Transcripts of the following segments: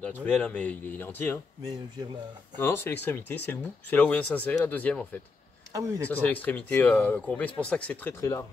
de la truelle, hein, mais il est, il est entier. Hein. Mais je veux dire la. Non, non, c'est l'extrémité, c'est le bout. C'est là où vient s'insérer la deuxième en fait. Ah oui, Ça, d'accord. c'est l'extrémité euh, courbée, c'est pour ça que c'est très très large.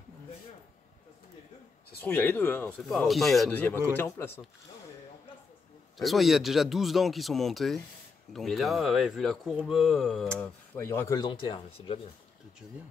Ça se trouve, il y a les deux, hein, on sait pas. Autant il y a la deuxième à côté ouais. en place. hein. De toute façon, il y a déjà 12 dents qui sont montées. Donc, Mais euh, là, ouais, vu la courbe, euh, ouais, il y aura que le dentaire, mais c'est déjà bien. C'est déjà bien.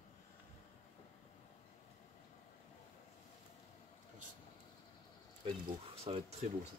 euh, Ça va être beau, ça va être très beau ça.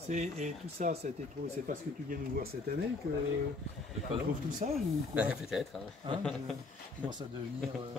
C'est- Et tout ça, ça a été trouvé, c'est parce que tu viens nous voir cette année que qu'on trouve tout ça ou quoi Peut-être. Hein, euh, Commence à devenir. euh,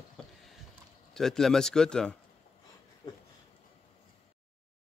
tu vas être la mascotte.